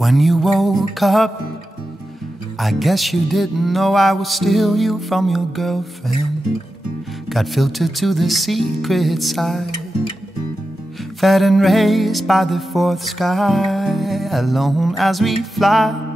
When you woke up, I guess you didn't know I would steal you from your girlfriend. Got filtered to the secret side. Fed and raised by the fourth sky. Alone as we fly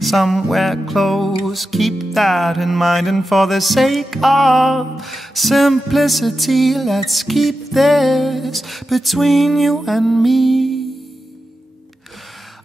somewhere close. Keep that in mind, and for the sake of simplicity, let's keep this between you and me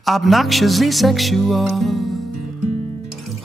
obnoxiously sexual.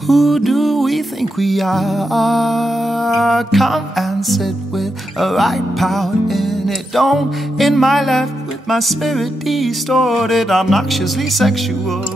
Who do we think we are? Come and sit with a right pout in it. Don't in my left my spirit distorted, obnoxiously sexual.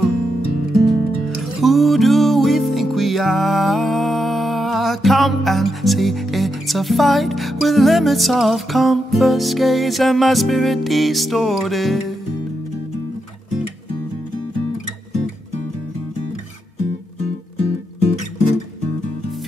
Who do we think we are? Come and see it's a fight with limits of confiscates and my spirit distorted.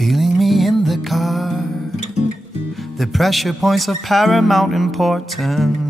feeling me in the car. The pressure points of paramount importance,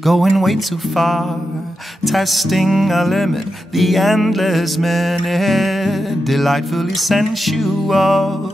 going way too far, testing a limit, the endless minute, delightfully sensual,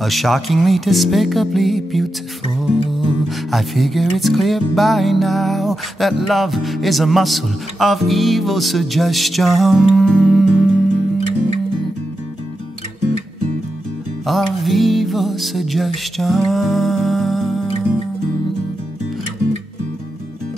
a shockingly despicably beautiful. I figure it's clear by now that love is a muscle of evil suggestion. of evil suggestion.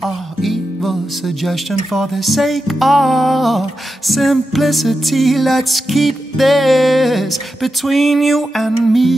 Ah, of evil suggestion for the sake of simplicity. Let's keep this between you and me.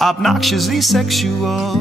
Obnoxiously sexual.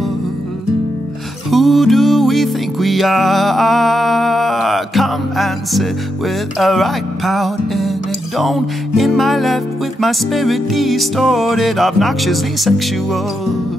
Who do we think we are? Come and sit with a right pout in it. Don't in my left with my spirit distorted, obnoxiously sexual.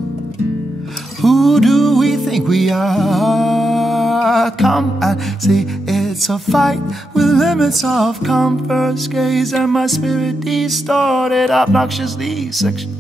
Who do we think we are? Come and see it's a fight with limits of comfort, gaze, and my spirit distorted, obnoxiously sexual.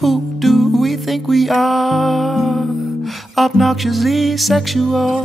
Who do we think we are? Obnoxiously sexual.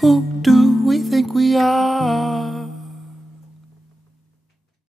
Who do we think we are?